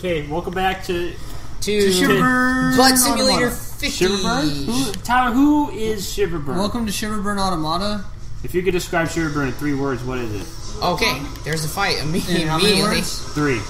Okay, welcome back to To, Shiverburn Blood Simulator Automata. 50. Shiverburn. Who, Tyler, who is Shiverburn? Welcome to Shiverburn Automata. If you could describe Shiverburn in three words, what is it? Okay, there's a fight imme- In how many immediately. words? Three.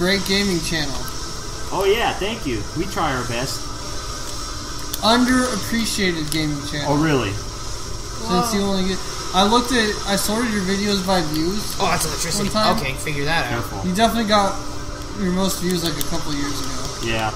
Great gaming channel. Oh yeah, thank you. We try our best. Underappreciated gaming channel. Oh really? Since you only get, I looked at, I sorted your videos by views. Oh, that's electricity. One time. Okay, figure that out. Careful. You definitely got your most views like a couple years ago. Yeah.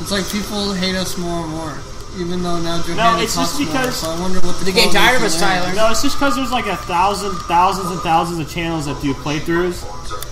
It's like people hate us more and more, even though now Johanna No, it's just talks more. because- So I wonder what the They're getting tired of us, Tyler. No, it's just because there's like a thousand, thousands and thousands of channels that do playthroughs,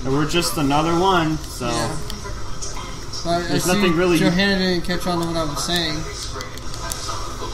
and we're just another one. So Yeah. But I There's see nothing really- Johanna didn't catch on to what I was saying.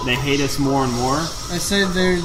they hate us more and more. I said they're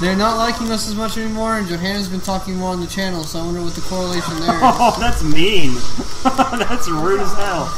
they're not liking us as much anymore, and Johanna's been talking more on the channel. So I wonder what the correlation there is. Oh, that's mean. that's rude as hell.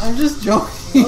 I'm just joking.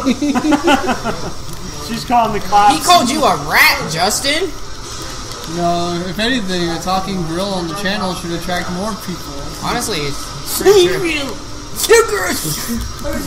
She's calling the cops. He called you a rat, Justin. no, if anything, a talking grill on the channel should attract more people. Honestly, it's pretty true.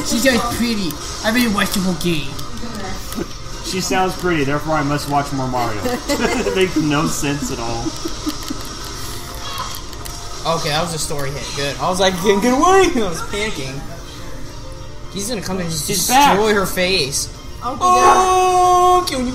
She's just pretty. I've been watching the whole game. She sounds pretty, therefore I must watch more Mario. it makes no sense at all. Okay, that was a story hit. Good. I was like, get, get away! I was panicking. He's gonna come and just She's destroy back. her face. Oh, Oh, kill you.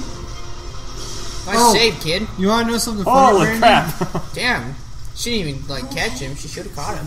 Nice Oh. save, kid. You want to know something funny, Holy crap. Damn. She didn't even like catch him. She should have caught him.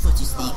Foot is deep.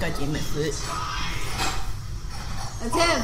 God damn it. God damn my foot. That's him.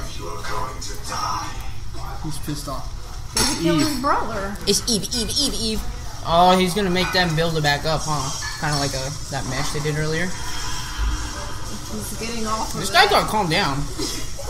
He's pissed off. He killed his brother. It's Eve, Eve, Eve, Eve. Oh, he's gonna make them build it back up, huh? Kind of like a that mesh they did earlier. He's getting off of This it. guy gotta calm down.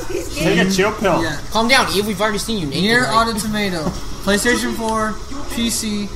He's Take a chill pill. Yeah. Calm down, Eve. We've already seen you naked. NieR like- Auto Tomato, PlayStation 4, PC,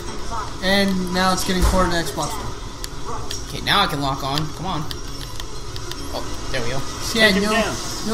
and now it's getting ported to Xbox One. Okay, now I can lock on. Come on. There we go. Yeah, Take no,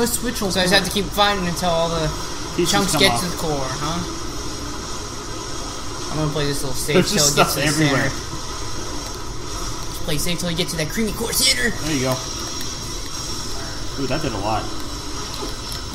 no switch will So I just have to keep fighting until all the Pieces chunks get off. to the core, huh? I'm gonna play this little stage There's till just it gets to the everywhere. center. Just play safe till you get to that creamy core center. There you go. Ooh, that did a lot.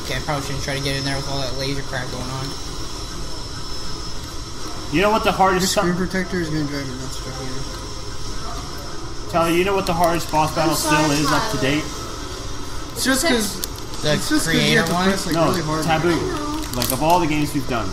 Okay, I probably shouldn't try to get in there with all that laser crap going on. You know what the Your hardest screen protector is going to drive you nuts for here. Tyler, you know what the hardest boss battle sorry, still is up to date? It's just because The it's just 'cause you creator have to one. press like no, really hard. taboo. Like of all the games we've done.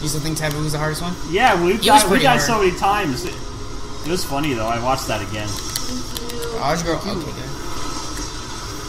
You still think Taboo was the hardest one? Yeah, we've It was we pretty died hard. so many times. It, it was funny though. I watched that again. Oh, I was girl. Okay, good.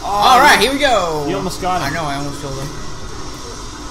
Oh, All right, here we go. You almost got him. I know. I almost killed him.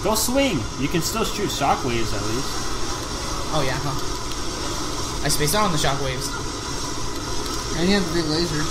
Go swing. You can still shoot shockwaves at least. Oh yeah, huh? I spaced out on the shockwaves. And you have the big laser.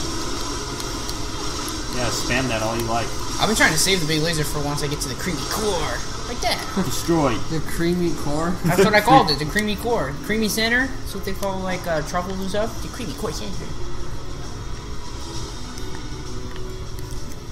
Yeah, spam that all you like. I've been trying to save the big laser for once I get to the creamy core, like that. Destroy. The creamy core. That's what I called it, the creamy core. Creamy center. That's what they call like uh, truffles and stuff. The creamy core center.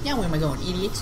Now where am I going, idiot?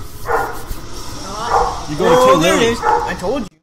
You're going too there it late. I told you.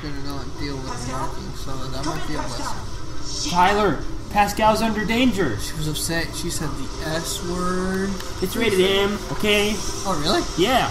Think Corey's going to not deal with the marking, so that might be a blessing. Tyler, Pascal's under danger. She was upset. She said the S word. It's rated M. Okay. Oh, really? Yeah.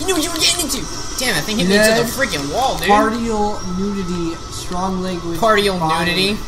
You knew what you were getting into. Damn, that thing hit Yeah. me into the freaking wall, dude. Partial nudity, strong language. Partial violence. nudity.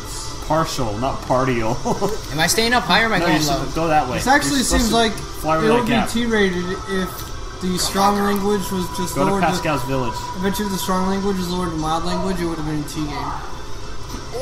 Partial, not partial. Am I staying up high or am I no, going you low? go that way. This actually seems like it over would be. T-rated if the strong language was just Go to lowered. To, Pascal's village. eventually, the strong language was lowered to mild language. It would have been a T game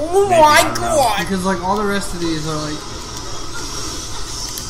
Oh Maybe, my I know. god! because like all the rest of these are like.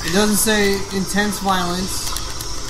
It doesn't say intense violence.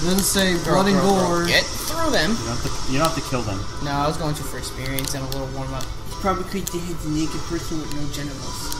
It doesn't say Girl, blood and girl, girl. gore. Get through them. You don't, have to, you don't have to kill them. No, I was going to for experience and a little warm up. You Probably create the hit the naked person with no genitals.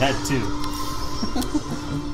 That too.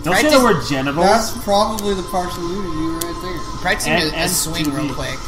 Don't say Practice- the word genitals. That's probably the partial nudity right there. Practicing And- a, a swing 2B. real quick.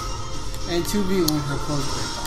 And 2B when her clothes break off.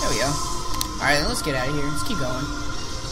There we go. Alright, let's get out of here. Let's keep going.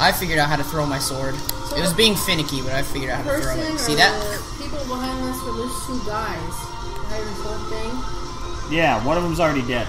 I figured out how to throw my sword. It was being finicky, but I figured out how to throw it. See that? the people behind us were those two guys. Behind this whole thing. Yeah, one of them's already dead.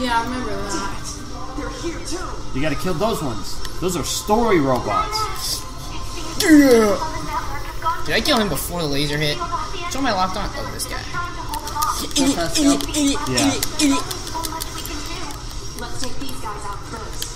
Yeah, I remember that. You gotta kill those ones. Those are story robots. Yeah. Did I kill him before the laser hit? Which one am I locked on? Oh, this guy. Yeah. idiot, idiot. Let's take these guys out first.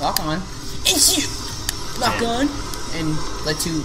Lock on. And shoot! Lock on. And let two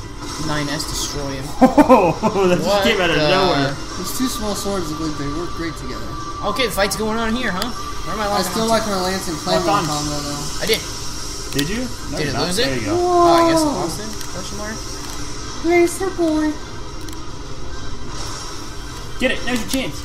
9S destroy him. Oh, that just What came out of the- nowhere. These two small swords look like they work great together. Okay, the fight's going on here, huh? Where am I I locking still on like my lance and claymore combo though. I did. Did you? No, Did you're it not. lose There it? you go. Oh, I guess I lost it. Question mark? Where's the boy? Get it. Now's your chance.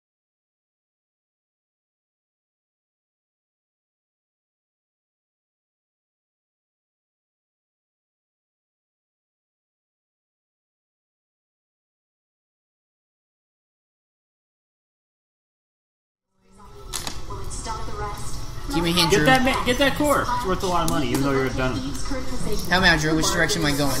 Give me a hint, Get that. Ma- get that core. It's worth a lot of money, even though you're done. Use current position. Help me out, Drew. Which direction am I going?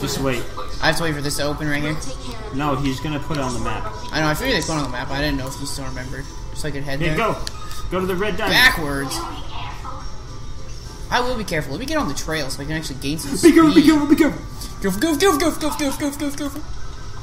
Just wait. I have to wait for this to open right here. Take care of No, he's gonna put it on the map. I know, I figured they put it on the map. I didn't know if you still remembered. So I could head Here, there. go. Go to the red diamond. Backwards. I will be careful. Let me get on the trail so I can actually gain some Be speed. careful. Be careful. Be careful. Careful, careful, careful, careful, careful, careful, careful, careful.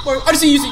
Oh, I just see you, see.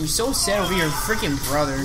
You're so sad over your freaking brother.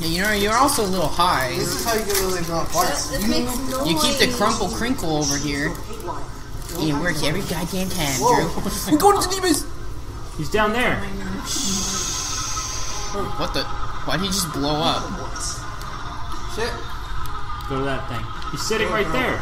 Yeah, you know, you're also a little high. This is how you get really drunk parts. This makes noise. You keep the crumple crinkle over here. You work every goddamn time, Drew. I'm going to Nemus! He's down there. Oh, what the? Why'd he just blow up? Shit. Go to that thing. He's sitting right there.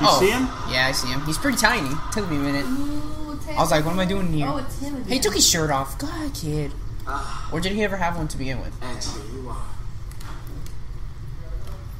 You oh, see him? Yeah, I see him. He's pretty tiny. Took me a minute. Ooh, I was like, what am I doing here? Oh, it's him again. He took his shirt off. God, kid. Ah. Or did he ever have one to begin with? And here you are.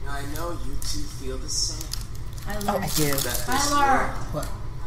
I know you two feel the same. I Oh, I learned. do. That this Tyler! world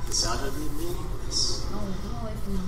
is utterly meaningless. Oh, get away from me.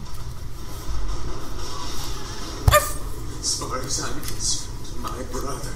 As far as I'm concerned, my brother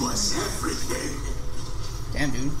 was everything. Damn, dude.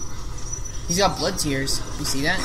He's got blood tears. You see that?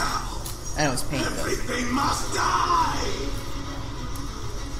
I know it's pain. Everything must die.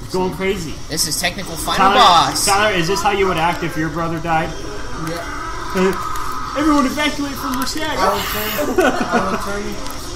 He's going crazy. This is technical final Tyler, boss. Tyler, is this how you would act if your brother died? Yeah. Everyone evacuate from I Mercier. would turn, I would turn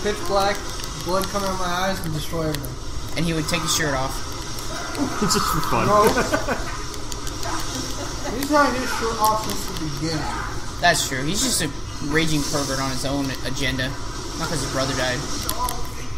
pitch black, blood coming out of my eyes, and destroy everything. And he would take his shirt off. it's just for fun. Bro. He's had his shirt off since the beginning. That's true. He's just a raging pervert on his own agenda. Not because his brother died.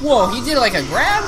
Whoa, he did like a grab?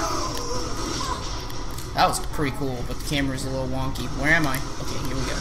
That was pretty cool, but the camera's a little wonky. Where am I? Okay, here we go.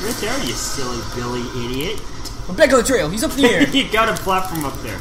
Right there, you silly Billy idiot. I'm back on the trail. He's up in the air. you got a platform up there.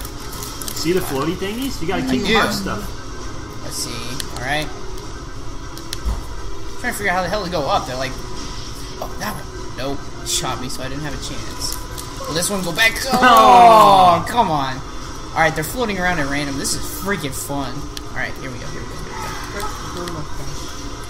See the floaty thingies? You got Kingdom do. Hearts stuff. Let's see. Alright. Trying to figure out how the hell to go up. They're like. Oh, that one. Nope. Shot me, so I didn't have a chance. Will this one go back? Oh, come on. Alright, they're floating around at random. This is freaking fun. Alright, here we go. Here we go. Here we go. Very much, guys.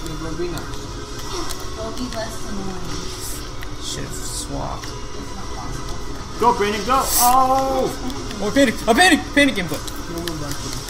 It would be nice. It'll be less annoying. Should have swapped. It's not possible. Go, Brandon, go. Oh! Oh, panic! A panic! Panic input. We'll move back to this.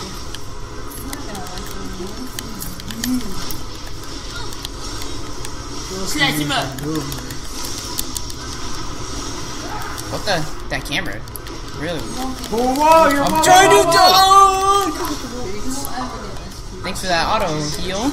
I'm not gonna listen to you. Smash him up. What the? That camera. Really? Whoa, whoa, you're I'm trying to dodge! You won't ever get this. Thanks for that auto heal.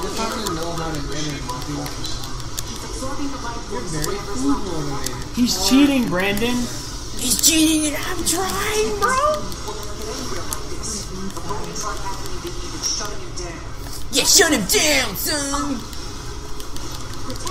Just have to know how to get it. You're very food motivated. He's cheating, Brandon. He's cheating and I'm trying, bro! Yeah, shut him down, son!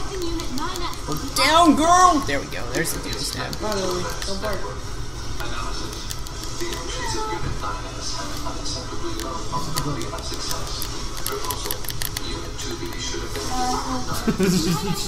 Protecting Unit 9F. Go down, girl! There we go. There's the dude stab. Bye, Lily. Don't bark.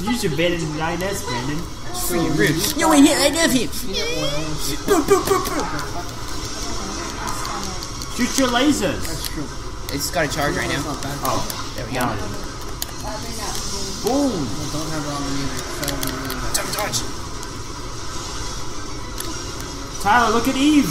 you should bet in 9S, Brandon. Freaking rude. You ain't hit. I love him. Boop, boop, boop, boop. Shoot your lasers. That's true. It's got a charge right now. Oh, There we go. it. Boom. I don't have ramen either. So that would be really bad. Tyler, look at Eve.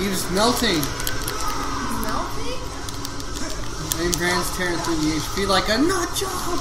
Eve's melting. Melting? And Grant's tearing through the HP like a nut job.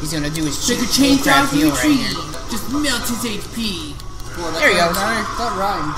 He's gonna do his Take a cheap chainsaw handcraft the right tree. here. Just melt his HP. Well, There he rhymed. goes. That, that rhymed.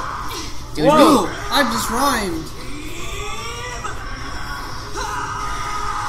Do his Whoa! move. I just rhymed.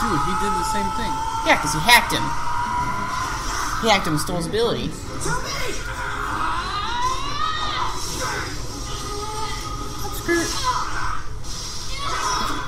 Dude, he did the same thing. Yeah, because he hacked him. He hacked him and stole his ability.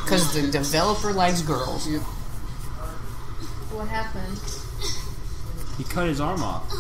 Because the developer likes girls. Yep. What happened? He cut his arm off.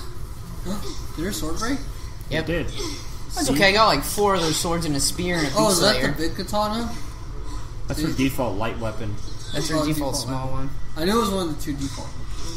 Did your sword break? He Yep. did. That's okay, I got like four of those swords and a spear and a Oh, is that slayer. the big katana? That's her default light weapon. That's your Oh, default default small weapon. one. I knew it was one of the two default.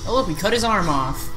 Oh look, he cut his arm off.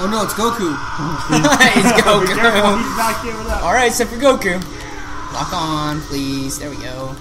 Oh no, it's Goku. He's Be careful, Goku. he's not giving up. Alright, except for Goku. Lock on, please. There we go.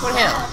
What the hell?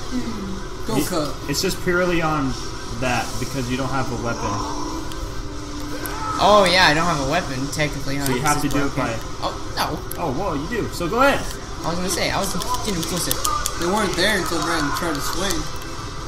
Goku. It's just purely on that because you don't have a weapon. Oh yeah, I don't have a weapon technically. Huh? So you have to do it by. Oh no, Oh, whoa, you do. So go ahead. I was gonna say I was getting closer. They weren't there until Brandon tried to swing.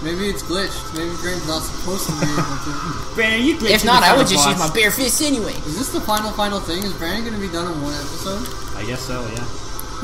Maybe it's glitched. Maybe Graham's not supposed to be able to. Brandon, you glitched If not, the I would just of use my bare fists anyway. Is this the final, final thing? Is Brandon gonna be done in one episode? I guess so, yeah.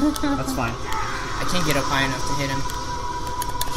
That's fine. I can't get up high enough to hit him.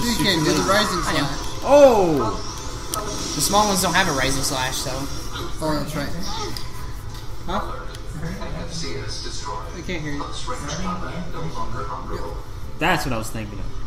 Sure you can. the Do the laser. rising I know. slash. Oh! The small ones don't have a rising slash, so Oh, that's right. Huh? I can't hear you. That's what I was thinking of.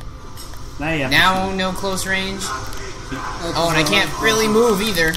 Now you have now no close range. Oh, Oh, and I can't really move either.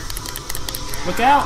look out.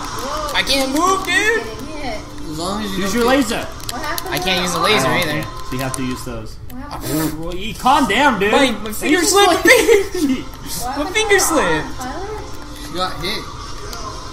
I can't move, dude. As long as you Use your laser. What happened? I can't use the laser Oh, either. okay. So you have to use those. What? Well, you calm down, dude. My, my finger slipped. My finger to the arm, slipped. You got hit.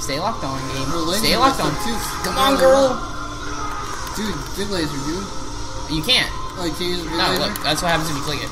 Stay locked on, Her game. Stay locked on. too. Come on, girl. Dude, big laser, dude. You can't. Oh, you can't use the big No, laser? look. That's what happens if you click it.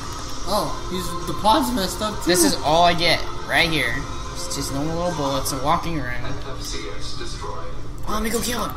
Oh, he's, the pod's messed up, too. This is all I get right here. It's just normal little bullets and walking around. Oh, let me go kill him.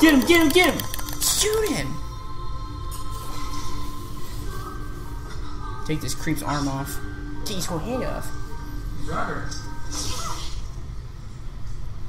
Get him, get him, get him. Shoot him. Take this creep's arm off. Get his whole head off.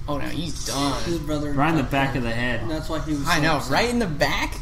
Oh no, he's done. His brother. Right in the back of the head. That's why he was. I so know, upset. right in the back,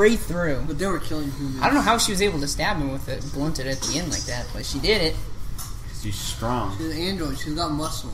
straight through. But they were killing humans. I don't know how she was able to stab him with it blunted at the end like that, but she did it. She's strong. She's an android. She's got muscle.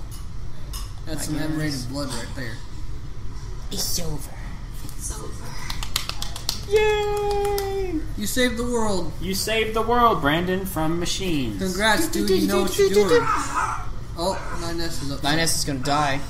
That's some My goodness. M-rated blood right there. It's over. It's over. Yay! You saved the world. You saved the world, Brandon, from machines. Congrats, dude. You know what you're doing. Oh, 9S is upset. 9S is gonna die.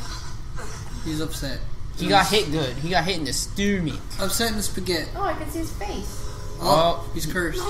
He's upset. He got hit good. He got hit in the stomach. Upset in the spaghetti. Oh, I can see his face. Oh, Oh. he's cursed.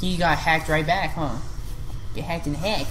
He got hacked right back, huh? Get hacked in the head.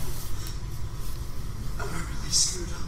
I'm really screwed up.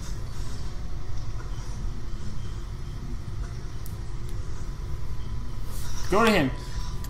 Go to him.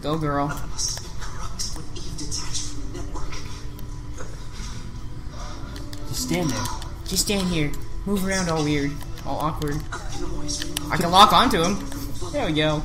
Go, girl. I must have been corrupted when Eve detached from the network. Just stand there. Just stand here. Move around all weird. All awkward. I can always remember. I lock onto him. There we go.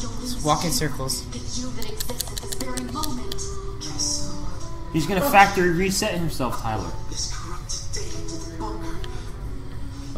Don't Walk in circles. the you that exists at this very moment. Guess He's gonna factory reset himself, Tyler. this corrupted data to the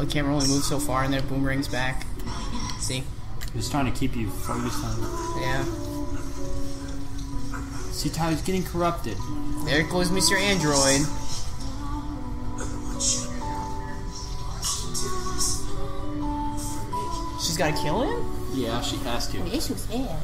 camera only moves so far and then it boomerangs back. See? He's trying to keep you focused on. Yeah. See, Tyler's getting corrupted. There goes Mr. Android. She's gotta kill him? Yeah, she has to. Yes, she was sad.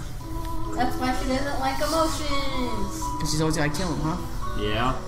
That's why she doesn't like emotions. Because she's always gotta kill him, huh? Yeah.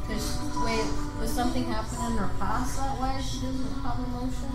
Because, Wait, was something happening in her past that way she doesn't have emotions?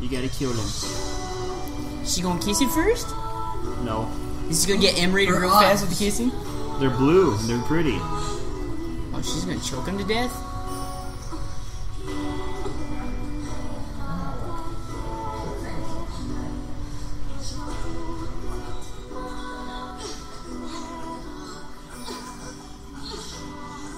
You gotta kill him. She gonna kiss him first? No. Is she gonna get Emery to Her real fast with the kissing? They're blue. They're pretty. Oh, she's gonna choke him to death?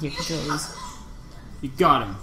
Here he goes. You got him.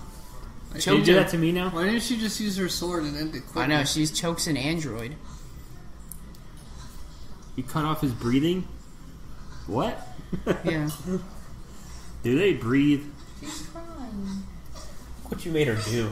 Can you do that to me now? Why didn't she just use her sword and end it quickly? I know, she's chokes an android. You cut off his breathing? What? Yeah. Do they breathe? She's crying. What you made her do?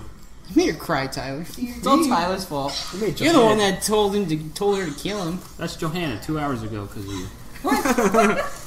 You made her cry, Tyler. It's all Tyler's fault. You made You're the one that told him to told her to kill him. That's Johanna two hours ago because of you.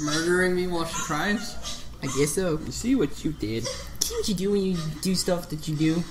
Murdering me while she cries? I guess so. You see what you did? See what you do when you do stuff that you do.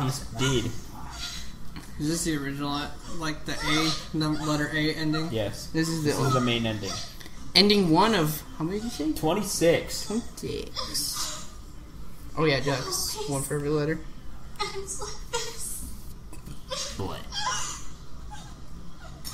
He's dead. Is this the original, like the A, num- letter A ending? Yes. This is This is the the main ending. ending one of how many did you say? 26. Six. Oh yeah, ducks. One for every letter. Ends. Boy.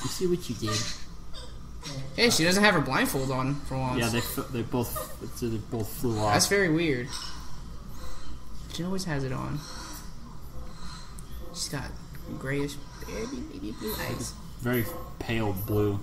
You see what you did? Hey, she doesn't have her blindfold on for once. Yeah, they f- they both it's- they both flew off. That's very weird. She always has it on. She's got grayish, baby, baby blue eyes. Very pale blue.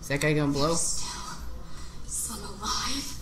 Is that guy gonna blow? Son alive.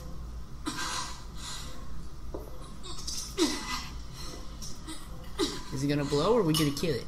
Is he gonna blow or are we gonna kill it?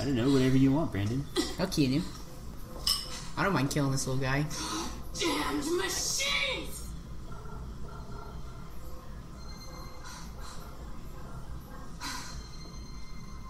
I don't know. Whatever you want, Brandon. I'll kill him. I don't mind killing this little guy. Damned machines.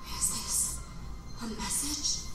Is this a message?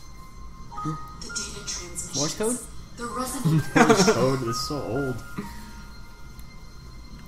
The data transmission. Morse code? The resonant Morse Code is so old.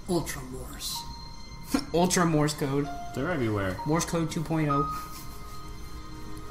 Ultra Morse. Ultra Morse code. They're everywhere. Morse code oh. 2.0.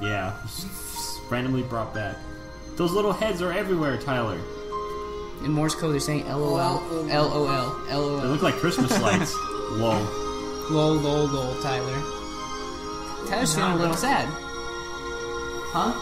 Yeah, randomly brought back. Those little heads are everywhere, Tyler. In Morse code, they're saying LOL, LOL. LOL, They look like Christmas lights. Lol. Lol, lol, lol, Tyler. Tyler's feeling a little sad. Huh?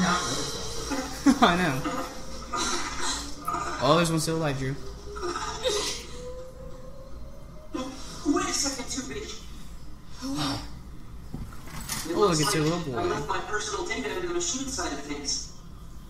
Not really. I know. Oh, there's one still alive, Drew. Wait a second, too big. Oh, look, it's a little I left my personal data in the machine side of things.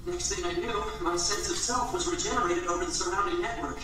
Next thing I knew, my sense of self was regenerated over the surrounding network.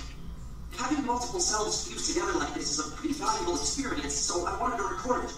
Having multiple selves fused together like this is a pretty valuable experience, so I wanted to record it.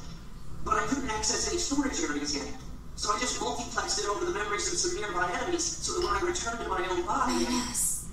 But I couldn't access any storage areas yet. So I just multiplexed it over the memories of some nearby enemies, so that when I returned to my own body, I... Yes.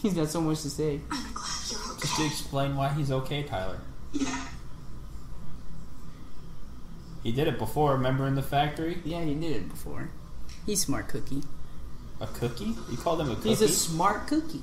He's got so much to say. I'm glad you're Just to explain why he's okay, Tyler. Yeah. He did it before, remember in the factory? Yeah, he did it before. He's smart cookie. A cookie? You called him a cookie? He's a smart cookie.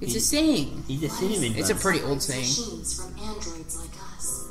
It's a He- saying. He's a cinnamon It's a pretty old saying. From androids like us.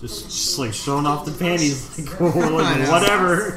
Just, just like showing off the panties. Like, like, whatever.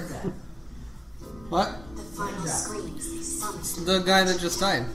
What? The final screams they summoned. The guy that just died.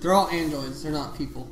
They're all androids, they're not people.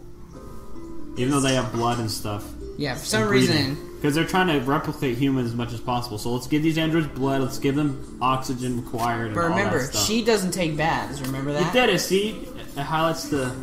Even though they have blood and stuff. Yeah, for some reason. Because they're trying to replicate humans as much as possible. So let's give these androids blood. Let's give them oxygen required. And But all remember, that stuff. she doesn't take baths. Remember You that? did it. See, it highlights the.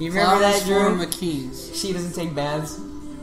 You remember that, Drew? for McKean's. She doesn't take baths.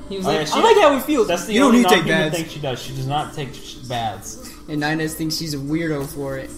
He was Oh, like, yeah, she- I like how it feels. That's the you don't need to take baths. thing she does. She does not take baths. And Nines thinks she's a weirdo for it.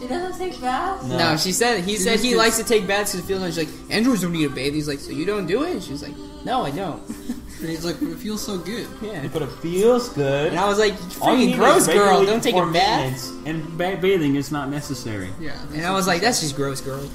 She doesn't take baths? No. No, she said he said he gets- likes to take baths because it feels like she's like androids don't need a bathe. He's like, so you don't do it? She's like, no, I don't. And he's like, but it feels so good. yeah. But it feels good. And I was like, All you freaking gross, girl. regularly Don't take a perform bath. And ba- bathing is not necessary. Yeah. And I was like, that's just gross, girl.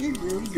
Look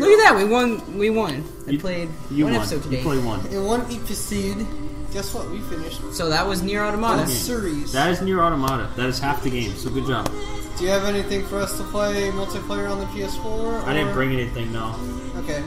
at that, we won. We won. I You- played You one won. episode You today. play one. In one episode, guess what? We finished So that was NieR the Automata. series. That is NieR Automata. That is half the game. So good job. Do you have anything for us to play multiplayer on the PS4? I didn't bring anything. No. Okay.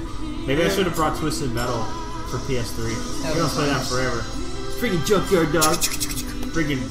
Maybe I should have brought Twisted Metal for PS3. That We're gonna was play that nice. forever. Freaking junkyard dog. Freaking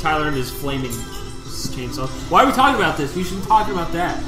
Tyler and his flaming chainsaw. Why are we talking about this? We should be talking about that.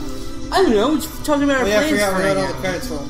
I don't know. We're just talking about our Oh yeah, I plans forgot for we right got all now. the credits roll.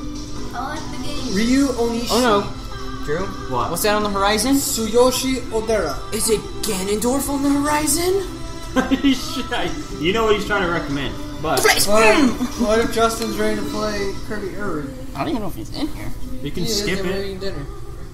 I like the game. Ryu Onishi. Oh no, Drew. What? What's that on the horizon? Tsuyoshi Odera. Is it Ganondorf on the horizon? you know what he's trying to recommend. But What if, hmm. what if Justin's ready to play Kirby Urban? I don't even know if he's in here. You can is, skip it. dinner.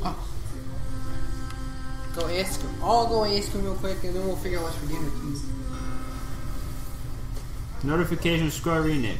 Oh. Go ask him. I'll go ask him real quick, and then we'll figure out what's for dinner. Please. Notification Square Enix.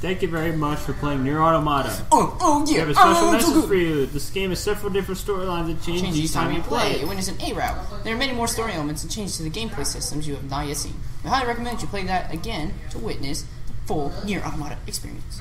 Thank you very much for playing NieR Automata. Oh, oh We yeah. have a special oh, message so for you. This game has several different storylines that change, Change each time you play It it. went as an A route. There are many more story elements and changes to the gameplay systems you have not yet seen. We highly recommend you play that again to witness the full NieR Automata experience.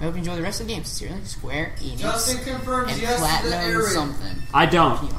I hope you enjoy the rest of the game. Sincerely, Square Enix Justin confirms and yes to the Platinum area. something. I don't. PR.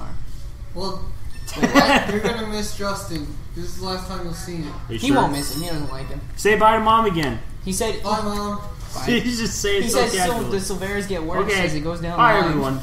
Well, what? you're gonna miss Justin. This is the last time you'll see him. Are you he sure? won't miss him. He doesn't like him. Say bye to mom again. He said. Bye, mom. You just say He so says so casually. the Silveras get worse Okay. as it goes down. Bye, the line.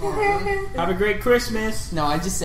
everyone. Have a great Christmas. No, I just said.